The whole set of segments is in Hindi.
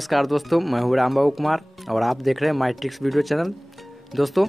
नमस्कार दोस्तों, मैं हूँ राम बाबू कुमार और आप देख रहे हैं माई ट्रिक्स वीडियो चैनल दोस्तों,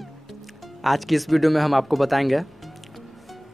आज की इस वीडियो में हम आपको बताएँगे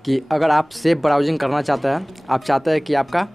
कि अगर आप सेव ब्राउजिंग करना चाहते हैं, आप चाहते हैं कि आपका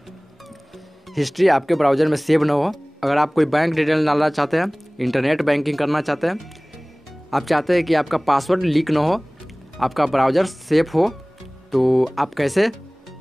हिस्ट्री आपके ब्राउज़र में सेव ना हो, अगर आप कोई बैंक डिटेल डालना चाहते हैं, इंटरनेट बैंकिंग करना चाहते हैं, आप चाहते हैं कि आपका पासवर्ड लीक ना हो, आपका ब्राउज़र सेफ़ हो तो आप कैसे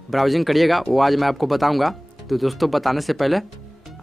ब्राउजिंग करिएगा, वो आज मैं आपको बताऊँगा। तो दोस्तों, बताने से पहले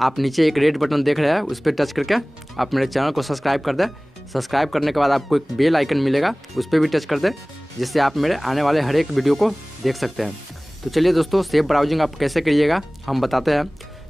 आप नीचे एक रेड बटन देख रहे हैं उस पर टच करके आप मेरे चैनल को सब्सक्राइब कर दें। सब्सक्राइब करने के बाद आपको एक बेल आइकन मिलेगा उस पर भी टच कर दें जिससे आप मेरे आने वाले हर एक वीडियो को देख सकते हैं। तो चलिए दोस्तों सेफ़ ब्राउजिंग आप कैसे करिएगा हम बताते हैं।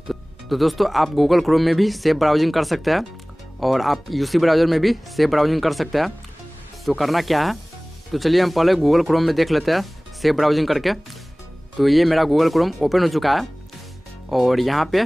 तो, तो दोस्तों आप गूगल क्रोम में भी सेफ़ ब्राउजिंग कर सकते हैं और आप यूसी ब्राउज़र में भी सेफ़ ब्राउजिंग कर सकते हैं। तो करना क्या है? तो चलिए हम पहले गूगल क्रोम में देख लेते हैं सेफ़ ब्राउजिंग करके। तो ये मेरा गूगल क्रोम ओपन हो चुका है और यहाँ पे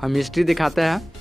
हम हिस्ट्री दिखाते हैं।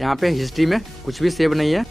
यहाँ पे हिस्ट्री में कुछ भी सेव नहीं है।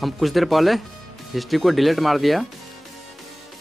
हम कुछ देर पहले हिस्ट्री को डिलीट मार दिया।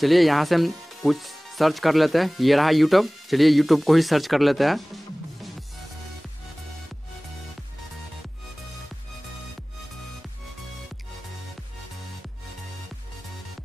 चलिए यहाँ से हम कुछ सर्च कर लेते हैं। ये रहा यूट्यूब चलिए यूट्यूब को ही सर्च कर लेते हैं।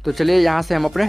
तो चलिए यहाँ से हम अपने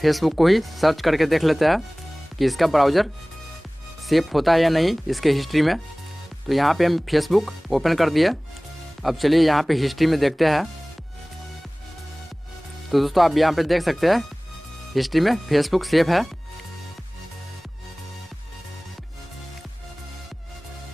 फेसबुक को ही सर्च करके देख लेते हैं कि इसका ब्राउज़र सेफ़ होता है या नहीं इसके हिस्ट्री में। तो यहाँ पे हम फेसबुक ओपन कर दिए। अब चलिए यहाँ पे हिस्ट्री में देखते हैं। तो दोस्तों, आप यहाँ पे देख सकते हैं हिस्ट्री में फेसबुक सेफ़ है।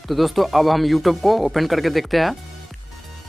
तो दोस्तों, अब हम यूट्यूब को ओपन करके देखते हैं।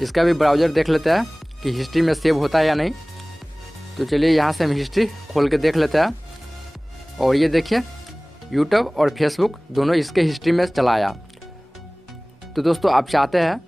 इसका भी ब्राउज़र देख लेते हैं कि हिस्ट्री में सेव होता है या नहीं। तो चलिए यहाँ से हम हिस्ट्री खोल के देख लेते हैं। और ये देखिए यूट्यूब और फेसबुक दोनों इसके हिस्ट्री में चलाया। तो दोस्तों, आप चाहते हैं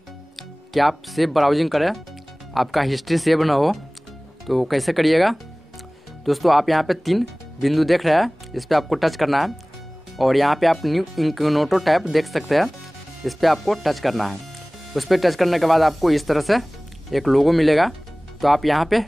कि आप सेव ब्राउजिंग करें, आपका हिस्ट्री सेव ना हो तो कैसे करिएगा? दोस्तों, आप यहाँ पे तीन बिंदु देख रहे हैं, इस पर आपको टच करना है, और यहाँ पे आप न्यू इंकनोटो टैप देख सकते हैं, इस पर आपको टच करना है। उस पर टच करने के बाद आपको इस तरह से एक लोगो मिलेगा तो आप यहाँ पे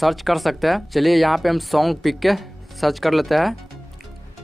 सर्च कर सकते हैं। चलिए, यहाँ पे हम सॉन्ग पिक के सर्च कर लेते हैं।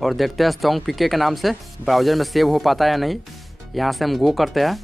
और देखते हैं सॉन्ग पिके के नाम से ब्राउज़र में सेव हो पाता है या नहीं। यहाँ से हम गो करते हैं।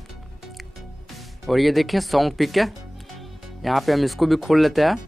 और ये देखिए सॉन्ग पिके यहाँ पे हम इसको भी खोल लेते हैं।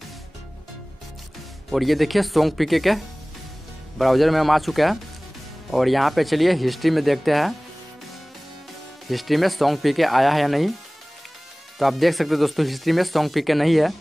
और ये देखिए सॉन्ग पिके के ब्राउज़र में हम आ चुके हैं। और यहाँ पे चलिए हिस्ट्री में देखते हैं। हिस्ट्री में सॉन्ग पिके आया है या नहीं। तो आप देख सकते दोस्तों हिस्ट्री में सॉन्ग पिके नहीं है।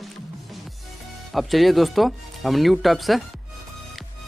अब चलिए दोस्तों, हम न्यू टैब से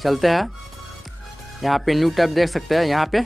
चलते हैं। यहाँ पे न्यू टैब देख सकते हैं, यहाँ पे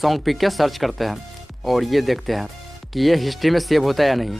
सॉन्ग पिक के सर्च करते हैं और ये देखते हैं कि ये हिस्ट्री में सेव होता है या नहीं।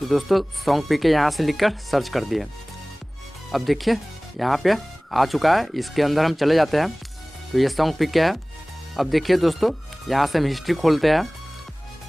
तो दोस्तों सॉन्ग पिक के यहाँ से लिखकर सर्च कर दिए। अब देखिए, यहाँ पे आ चुका है, इसके अंदर हम चले जाते हैं। तो ये सॉन्ग पिक के है। अब देखिए दोस्तों, यहाँ से हम हिस्ट्री खोलते हैं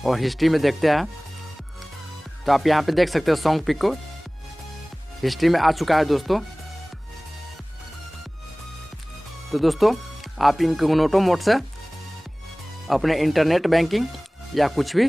और हिस्ट्री में देखते हैं। तो आप यहाँ पे देख सकते हो सॉन्ग पिक को। हिस्ट्री में आ चुका है दोस्तों। तो दोस्तों, आप इनकोगनोटो मोड से अपने इंटरनेट बैंकिंग या कुछ भी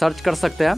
सर्च कर सकते हैं।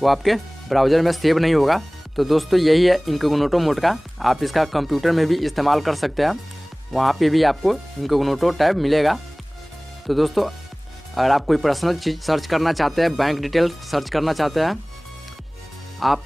वो आपके ब्राउज़र में सेव नहीं होगा। तो दोस्तों, यही है इनकोगनोटो मोड का। आप इसका कंप्यूटर में भी इस्तेमाल कर सकते हैं। वहाँ पे भी आपको इनकोगनोटो टैब मिलेगा। तो दोस्तों, अगर आप कोई पर्सनल चीज़ सर्च करना चाहते हैं, बैंक डिटेल सर्च करना चाहते हैं, आप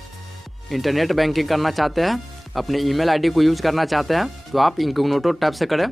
इंटरनेट बैंकिंग करना चाहते हैं, अपने ईमेल आईडी को यूज़ करना चाहते हैं तो आप इनकोगनोटो टैब से करें।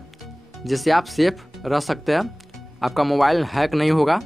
जिससे आप सेफ़ रह सकते हैं। आपका मोबाइल हैक नहीं होगा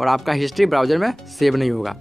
और आपका हिस्ट्री ब्राउज़र में सेव नहीं होगा।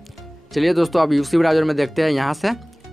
चलिए दोस्तों, अब यूसी ब्राउज़र में देखते हैं यहाँ से।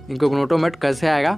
इनकोगनोटो मेट कैसे आएगा?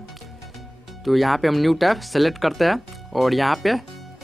तो यहाँ पे हम न्यू टैब सेलेक्ट करते हैं और यहाँ पे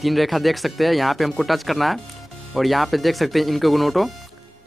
तीन रेखा देख सकते हैं। यहाँ पे हमको टच करना है और यहाँ पे देख सकते हैं इनकोगनोटो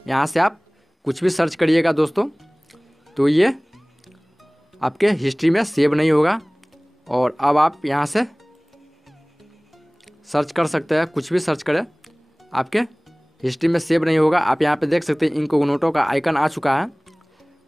यहाँ से आप कुछ भी सर्च करिएगा दोस्तों तो ये आपके हिस्ट्री में सेव नहीं होगा। और अब आप यहाँ से सर्च कर सकते हैं, कुछ भी सर्च करें। आपके हिस्ट्री में सेव नहीं होगा, आप यहाँ पे देख सकते हैं इनकोगनोटो का आइकन आ चुका है।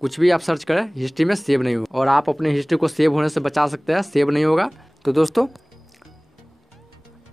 कुछ भी आप सर्च करें, हिस्ट्री में सेव नहीं होगा। और आप अपने हिस्ट्री को सेव होने से बचा सकते हैं, सेव नहीं होगा। तो दोस्तों,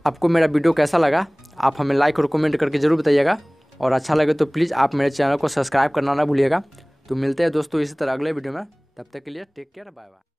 आपको मेरा वीडियो कैसा लगा, आप हमें लाइक और कमेंट करके ज़रूर बताइएगा। और अच्छा लगे तो प्लीज़ आप मेरे चैनल को सब्सक्राइब करना ना भूलिएगा। तो मिलते हैं दोस्तों इसी तरह अगले वीडियो में। तब तक के लिए टेक केयर बाय बाय